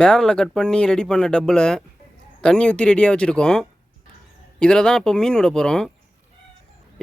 பேரலை கட் பண்ணி ரெடி பண்ண டப்பில் தண்ணி ஊற்றி ரெடியாக வச்சுருக்கோம். இதில் தான் இப்போ மீன் விட போகிறோம்.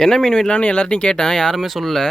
என்ன மீன் விடலான்னு எல்லார்ட்டையும் கேட்டேன் யாருமே சொல்லலை.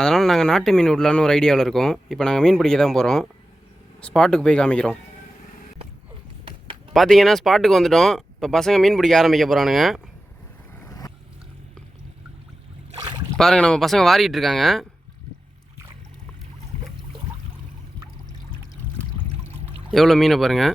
அதனால் நாங்கள் நாட்டு மீன் விடலான்னு ஒரு ஐடியாவில் இருக்கோம். இப்போ நாங்கள் மீன் பிடிக்க தான் போகிறோம். ஸ்பாட்டுக்கு போய் காமிக்கிறோம். பார்த்தீங்கன்னா ஸ்பாட்டுக்கு வந்துட்டோம். இப்போ பசங்க மீன் பிடிக்க ஆரம்பிக்க போகிறானுங்க. பாருங்கள் நம்ம பசங்க வாரிக்கிட்டு இருக்காங்க. எவ்வளோ மீனை பாருங்கள்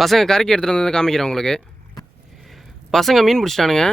பசங்க கரைக்கு எடுத்துகிட்டு வந்து காமிக்கிறேன் உங்களுக்கு. பசங்க மீன் பிடிச்சிட்டானுங்க.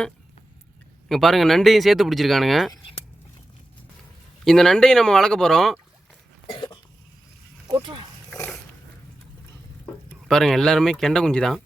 இங்கே பாருங்கள் நண்டையும் சேர்த்து பிடிச்சிருக்கானுங்க. இந்த நண்டையும் நம்ம வளர்க்க போகிறோம் பாருங்கள் எல்லாருமே கெண்டை குஞ்சு தான்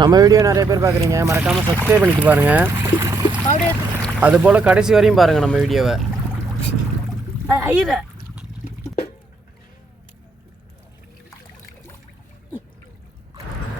நம்ம வீடியோ நிறைய பேர் பார்க்குறீங்க. மறக்காமல் சப்ஸ்கிரைப் பண்ணிட்டு பாருங்கள் அதுபோல் கடைசி வரையும் பாருங்கள் நம்ம வீடியோவை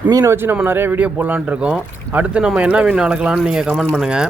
மீனை வச்சு நம்ம நிறைய வீடியோ போடலான்ட்டு இருக்கோம். அடுத்து நம்ம என்ன மீன் வளர்க்கலாம்னு நீங்கள் கமெண்ட் பண்ணுங்கள்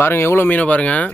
பாருங்கள் எவ்வளோ மீனை பாருங்கள்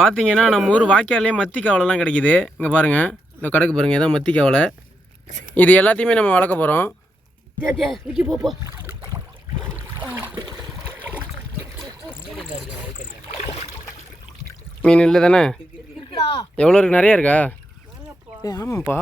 பார்த்தீங்கன்னா நம்ம ஊர் வாய்க்காலே மத்தி கவலைலாம் கிடைக்குது. இங்கே பாருங்கள் இந்த கடைக்கு பாருங்கள் இதான் மத்தி கவலை இது எல்லாத்தையுமே நம்ம வளர்க்க போகிறோம் மீன் இல்லை தானே? எவ்வளோ இருக்கு? நிறையா இருக்கா? ஏ ஆமாப்பா.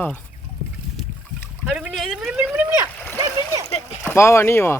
வா வா நீ வா.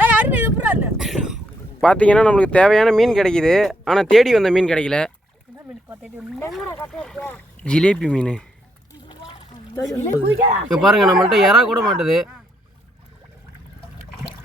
ஏய் அருண் இது? பார்த்தீங்கன்னா நம்மளுக்கு தேவையான மீன் கிடைக்குது. ஆனால் தேடி வந்த மீன் கிடைக்கல. ஜிலேபி மீன். இப்போ பாருங்கள் நம்மள்ட்ட எறா கூட மாட்டுது.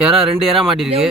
எறா ரெண்டு எறா மாட்டிருக்கு.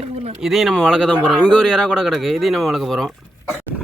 இதையும் நம்ம வளர்க்க தான் போகிறோம் இங்கே ஒரு எறா கூட கிடக்கு. இதையும் நம்ம வளர்க்க போகிறோம்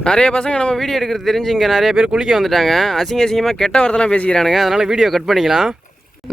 நிறைய பசங்க நம்ம வீடியோ எடுக்கிறது தெரிஞ்சு இங்கே நிறைய பேர் குளிக்க வந்துட்டாங்க. அசிங்க அசிங்கமாக கெட்ட வார்த்தைலாம் பேசிக்கிறானுங்க. அதனால் வீடியோ கட் பண்ணிக்கலாம்.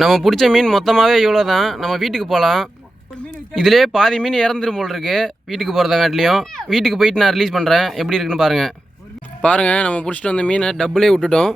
நம்ம பிடிச்ச மீன் மொத்தமாகவே இவ்வளோ தான் நம்ம வீட்டுக்கு போகலாம். இதிலே பாதி மீன் இறந்துரும் போல் இருக்கு வீட்டுக்கு போகிறதங்காட்டிலையும் வீட்டுக்கு போயிட்டு நான் ரிலீஸ் பண்ணுறேன் எப்படி இருக்குன்னு பாருங்கள் பாருங்கள் நம்ம பிடிச்சிட்டு வந்த மீனை டப்புலே விட்டுட்டோம்.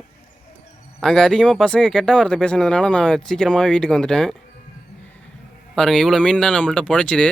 அங்கே அதிகமாக பசங்க கெட்ட வார்த்தை பேசுனதுனால நான் சீக்கிரமாகவே வீட்டுக்கு வந்துட்டேன். பாருங்கள் இவ்வளோ மீன் தான் நம்மள்ட்ட பொழைச்சிது.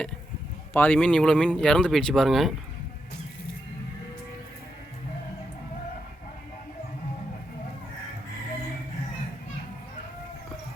பாதி மீன் இவ்வளோ மீன் இறந்து போயிடுச்சு பாருங்கள்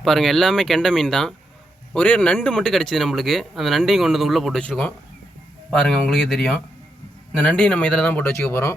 பாருங்கள் எல்லாமே கெண்ட மீன் தான். ஒரே ஒரு நண்டு மட்டும் கிடச்சிது நம்மளுக்கு. அந்த நண்டையும் கொண்டு வந்து உள்ளே போட்டு வச்சுருக்கோம். பாருங்கள் உங்களுக்கே தெரியும். இந்த நண்டையும் நம்ம இதில் தான் போட்டு வச்சுக்க போகிறோம்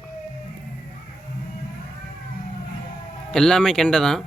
எல்லாமே கெண்டை தான்.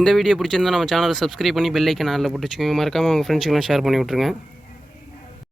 இந்த வீடியோ பிடிச்சிருந்தா நம்ம சேனலை சப்ஸ்கிரைப் பண்ணி பெல்லைக்கன் ஐக்கன் போட்டு வச்சுக்கோங்க. மறக்காமல் உங்கள் ஃப்ரெண்ட்ஸுக்கெல்லாம் ஷேர் பண்ணி விட்ருங்க